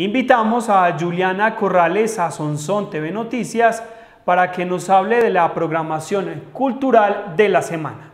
Invitamos a Juliana Corrales a Sonsón TV Noticias para que nos hable de la programación cultural de la semana.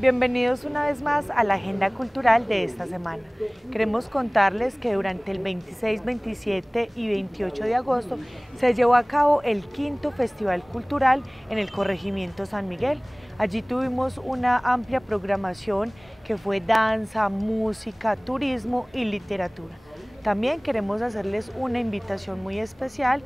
Bienvenidos una vez más a la agenda cultural de esta semana. Queremos contarles que durante el 26, 27 y 28 de agosto se llevó a cabo el quinto Festival Cultural en el Corregimiento San Miguel. Allí tuvimos una amplia programación que fue danza, música, turismo y literatura. También queremos hacerles una invitación muy especial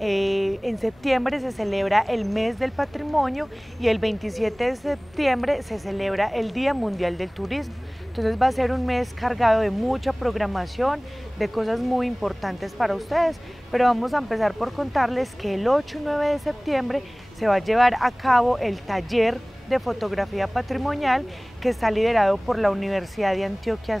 eh, en septiembre se celebra el mes del patrimonio y el 27 de septiembre se celebra el Día Mundial del Turismo. Entonces va a ser un mes cargado de mucha programación, de cosas muy importantes para ustedes, pero vamos a empezar por contarles que el 8 y 9 de septiembre se va a llevar a cabo el taller de fotografía patrimonial que está liderado por la Universidad de Antioquia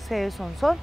sede Sonsón.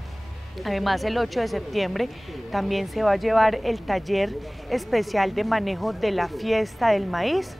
Además, el 8 de septiembre también se va a llevar el taller especial de manejo de la fiesta del maíz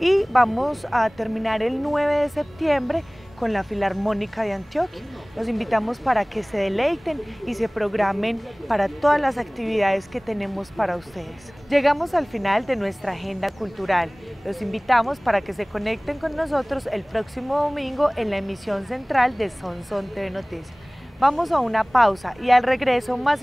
y vamos a terminar el 9 de septiembre con la Filarmónica de Antioquia. Los invitamos para que se deleiten y se programen para todas las actividades que tenemos para ustedes. Llegamos al final de nuestra agenda cultural. Los invitamos para que se conecten con nosotros el próximo domingo en la emisión central de Son Son TV Noticias. Vamos a una pausa y al regreso más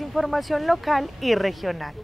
información local y regional.